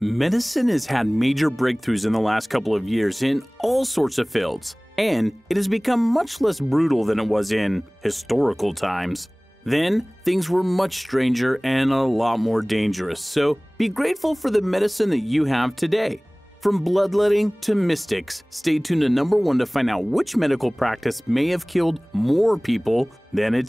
Medicine has had major breakthroughs in the last couple of years in all sorts of fields, and it has become much less brutal than it was in historical times. Then, things were much stranger and a lot more dangerous, so be grateful for the medicine that you have today. From bloodletting to mystics, stay tuned to number one to find out which medical practice may have killed more people than it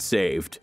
saved.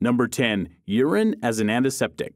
Number 10. Urine as an antiseptic.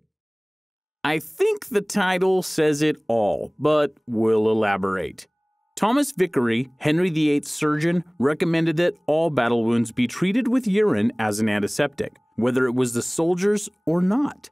I think the title says it all, but we'll elaborate. Thomas Vicary, Henry VIII's surgeon, recommended that all battle wounds be treated with urine as an antiseptic, whether it was the soldiers or not.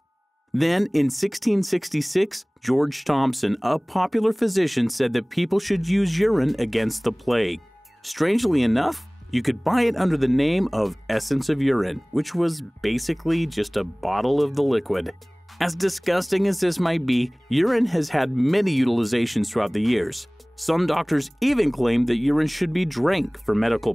Then, in 1666, George Thomson, a popular physician, said that people should use urine against the plague. Strangely enough, you could buy it under the name of Essence of Urine, which was basically just a bottle of the liquid. As disgusting as this might be, urine has had many utilizations throughout the years. Some doctors even claim that urine should be drank for medical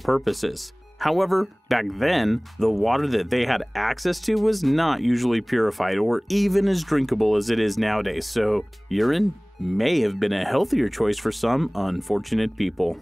purposes. However, back then, the water that they had access to was not usually purified or even as drinkable as it is nowadays, so urine may have been a healthier choice for some unfortunate people.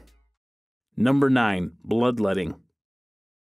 Number 9. Bloodletting.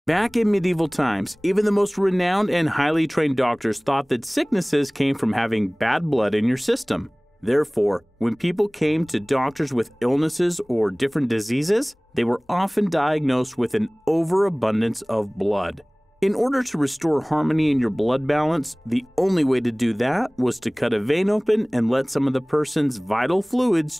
Back in medieval times, even the most renowned and highly trained doctors thought that sicknesses came from having bad blood in your system. Therefore, when people came to doctors with illnesses or different diseases, they were often diagnosed with an overabundance of blood. In order to restore harmony in your blood balance, the only way to do that was to cut a vein open and let some of the person's vital fluids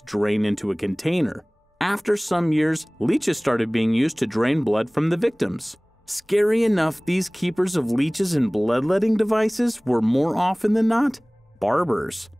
drain into a container. After some years, leeches started being used to drain blood from the victims. Scary enough, these keepers of leeches and bloodletting devices were more often than not barbers.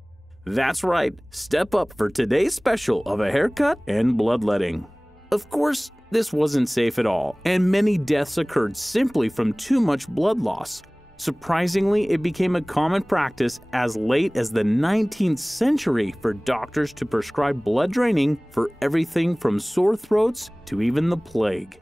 That's right, step up for today's special of a haircut and bloodletting. Of course, this wasn't safe at all, and many deaths occurred simply from too much blood loss. Surprisingly, it became a common practice as late as the 19th century for doctors to prescribe blood draining for everything from sore throats to even the plague.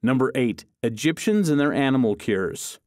Number 8. Egyptians and their animal cures.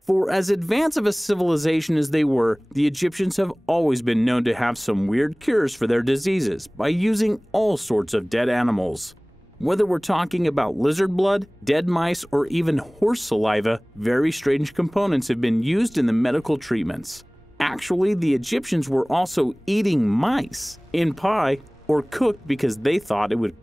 For as advanced of a civilization as they were, the Egyptians have always been known to have some weird cures for their diseases by using all sorts of dead animals. Whether we're talking about lizard blood, dead mice, or even horse saliva, very strange components have been used in the medical treatments. Actually, the Egyptians were also eating mice in pie or cooked because they thought it would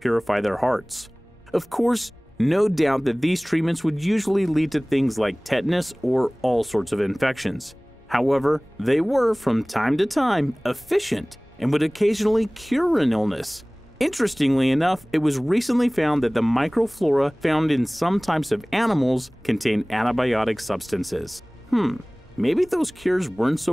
purify their hearts. Of course, no doubt that these treatments would usually lead to things like tetanus or all sorts of infections. However, they were, from time to time, efficient and would occasionally cure an illness. Interestingly enough, it was recently found that the microflora found in some types of animals contain antibiotic substances. Hmm, maybe those cures weren't so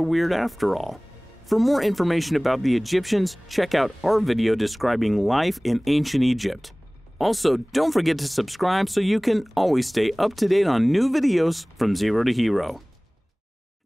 weird after all. For more information about the Egyptians, check out our video describing life in ancient Egypt. Also, don't forget to subscribe so you can always stay up to date on new videos from Zero to Hero.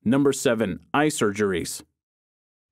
Number 7. Eye Surgeries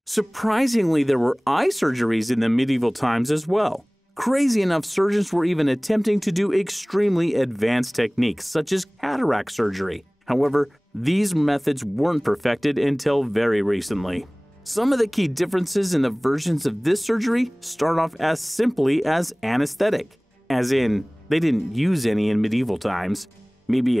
Surprisingly, there were eye surgeries in the medieval times as well. Crazy enough, surgeons were even attempting to do extremely advanced techniques, such as cataract surgery. However, these methods weren't perfected until very recently. Some of the key differences in the versions of this surgery start off as simply as anesthetic, as in, they didn't use any in medieval times. Maybe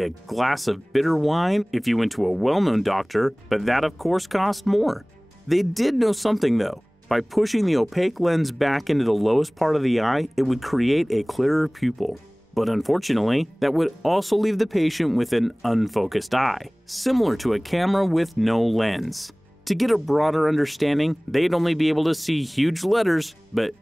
a glass of bitter wine if you went to a well known doctor, but that of course cost more. They did know something though. By pushing the opaque lens back into the lowest part of the eye, it would create a clearer pupil. But unfortunately, that would also leave the patient with an unfocused eye, similar to a camera with no lens. To get a broader understanding, they'd only be able to see huge letters, but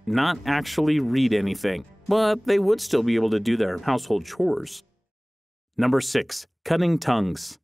not actually read anything. But they would still be able to do their household chores. Number 6. Cutting tongues.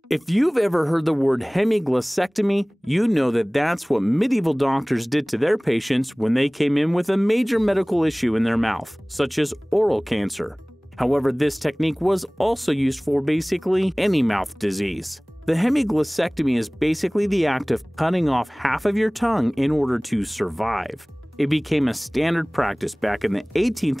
If you've ever heard the word hemiglossectomy, you know that that's what medieval doctors did to their patients when they came in with a major medical issue in their mouth, such as oral cancer. However, this technique was also used for basically any mouth disease. The hemiglossectomy is basically the act of cutting off half of your tongue in order to survive. It became a standard practice back in the 18th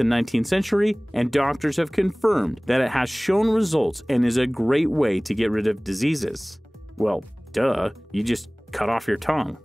and 19th century, and doctors have confirmed that it has shown results and is a great way to get rid of diseases. Well, duh, you just cut off your tongue.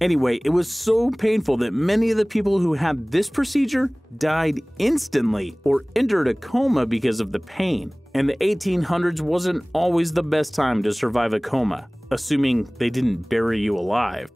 Anyway, it was so painful that many of the people who had this procedure died instantly or entered a coma because of the pain. And the 1800s wasn't always the best time to survive a coma, assuming they didn't bury you alive.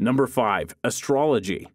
Number 5. Astrology.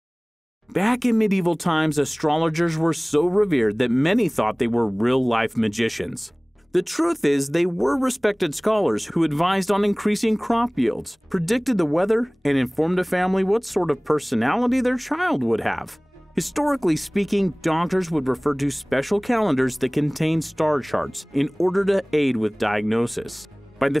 Back in medieval times, astrologers were so revered that many thought they were real life magicians. The truth is, they were respected scholars who advised on increasing crop yields, predicted the weather, and informed a family what sort of personality their child would have. Historically speaking, doctors would refer to special calendars that contained star charts in order to aid with diagnosis. By the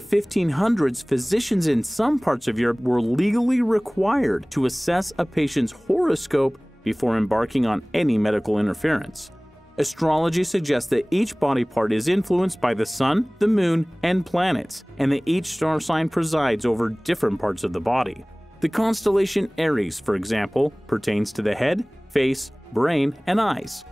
1500s, physicians in some parts of Europe were legally required to assess a patient's horoscope before embarking on any medical interference. Astrology suggests that each body part is influenced by the sun, the moon, and planets, and that each star sign presides over different parts of the body. The constellation Aries, for example, pertains to the head, face, brain, and eyes,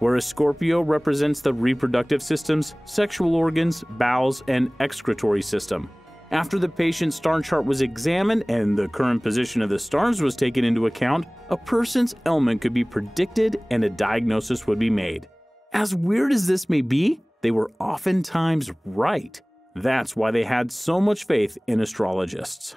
whereas Scorpio represents the reproductive systems, sexual organs, bowels, and excretory system. After the patient's star chart was examined and the current position of the stars was taken into account, a person's ailment could be predicted and a diagnosis would be made. As weird as this may be, they were oftentimes right. That's why they had so much faith in astrologists.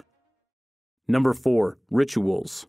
Number 4. Rituals.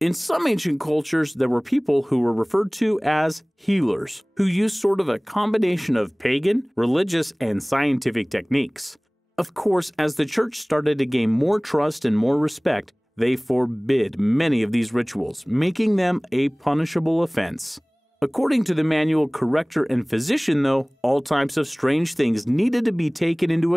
In some ancient cultures, there were people who were referred to as healers, who used sort of a combination of pagan, religious, and scientific techniques. Of course, as the church started to gain more trust and more respect, they forbid many of these rituals, making them a punishable offense. According to the manual corrector and physician, though, all types of strange things needed to be taken into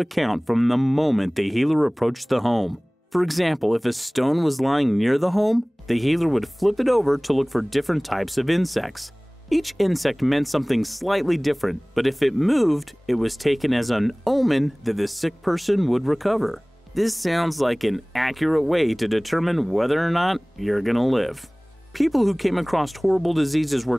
account from the moment the healer approached the home. For example, if a stone was lying near the home, the healer would flip it over to look for different types of insects. Each insect meant something slightly different, but if it moved, it was taken as an omen that the sick person would recover. This sounds like an accurate way to determine whether or not you're gonna live people who came across horrible diseases were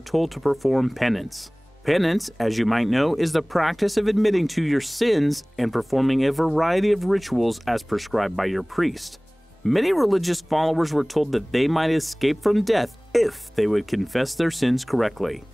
told to perform penance. Penance, as you might know, is the practice of admitting to your sins and performing a variety of rituals as prescribed by your priest. Many religious followers were told that they might escape from death if they would confess their sins correctly.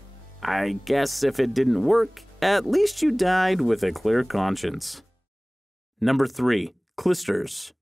I guess if it didn't work, at least you died with a clear conscience. Number 3. Clysters.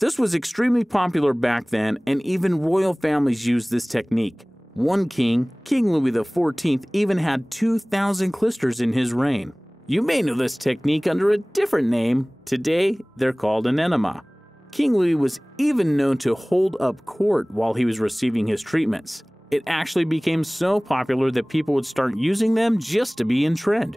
This was extremely popular back then, and even royal families used this technique. One king, King Louis XIV, even had 2,000 clysters in his reign. You may know this technique under a different name. Today, they're called an enema. King Louis was even known to hold up court while he was receiving his treatments. It actually became so popular that people would start using them just to be in trend,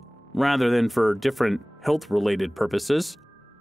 rather than for different health related purposes.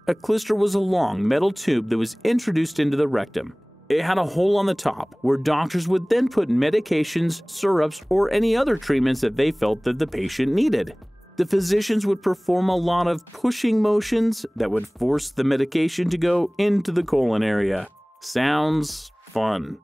A clyster was a long metal tube that was introduced into the rectum. It had a hole on the top where doctors would then put medications, syrups, or any other treatments that they felt that the patient needed. The physicians would perform a lot of pushing motions that would force the medication to go into the colon area. Sounds fun.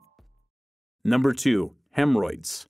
Number 2. Hemorrhoids.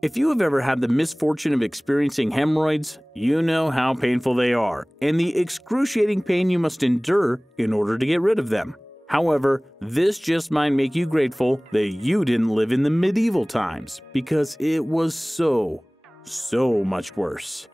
If you have ever had the misfortune of experiencing hemorrhoids, you know how painful they are and the excruciating pain you must endure in order to get rid of them. However, this just might make you grateful that you didn't live in the medieval times because it was so, so much worse.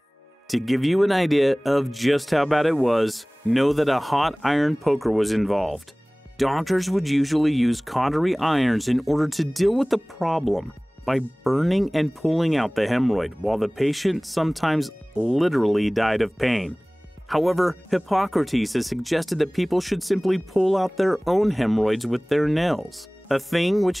To give you an idea of just how bad it was, know that a hot iron poker was involved. Doctors would usually use cautery irons in order to deal with the problem by burning and pulling out the hemorrhoid, while the patient sometimes literally died of pain. However, Hippocrates has suggested that people should simply pull out their own hemorrhoids with their nails, a thing which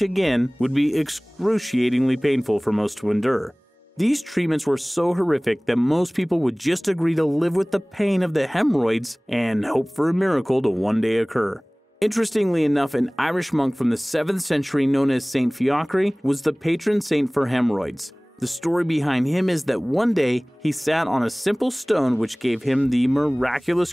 again would be excruciatingly painful for most to endure. These treatments were so horrific that most people would just agree to live with the pain of the hemorrhoids and hope for a miracle to one day occur. Interestingly enough, an Irish monk from the 7th century known as Saint Fiacre was the patron saint for hemorrhoids. The story behind him is that one day he sat on a simple stone which gave him the miraculous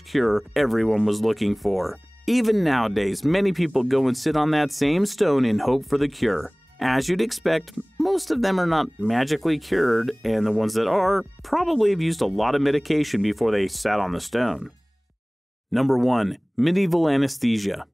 cure everyone was looking for. Even nowadays, many people go and sit on that same stone in hope for the cure. As you'd expect, most of them are not magically cured, and the ones that are probably have used a lot of medication before they sat on the stone. Number 1. Medieval Anesthesia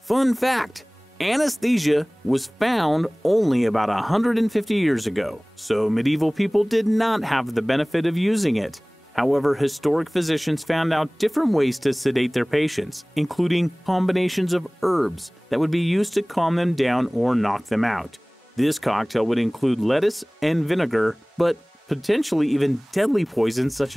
Fun fact anesthesia was found only about 150 years ago, so medieval people did not have the benefit of using it. However, historic physicians found out different ways to sedate their patients, including combinations of herbs that would be used to calm them down or knock them out. This cocktail would include lettuce and vinegar, but potentially even deadly poisons such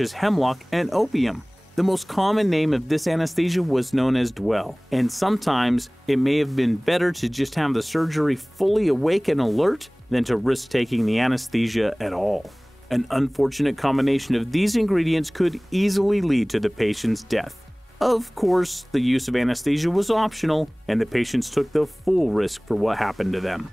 as hemlock and opium. The most common name of this anesthesia was known as Dwale, and sometimes it may have been better to just have the surgery fully awake and alert than to risk taking the anesthesia at all. An unfortunate combination of these ingredients could easily lead to the patient's death. Of course, the use of anesthesia was optional, and the patients took the full risk for what happened to them.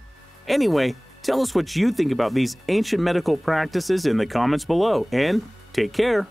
Anyway, tell us what you think about these ancient medical practices in the comments below, and take care.